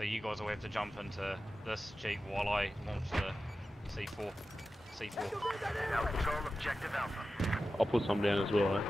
So you guys will have to jump into this jeep while I launch the C4. C4. Now control objective Alpha. I'll put some down as well. Eh?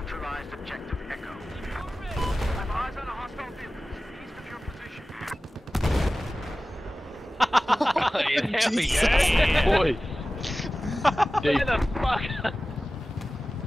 Neutralized objective Echo. Have eyes on a hostile vehicle east of your position. yeah, there we go. Boys, Where the fuck?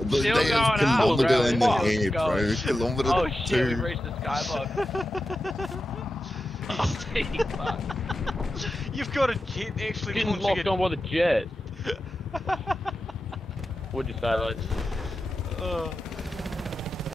The Still damn going out, kilometer bro. in the Fuck, air, bro. Kilometer Oh shit, we two. reached the skybox. You've got a jet actually getting locked it. on by the jet. What'd you say, lads? Uh,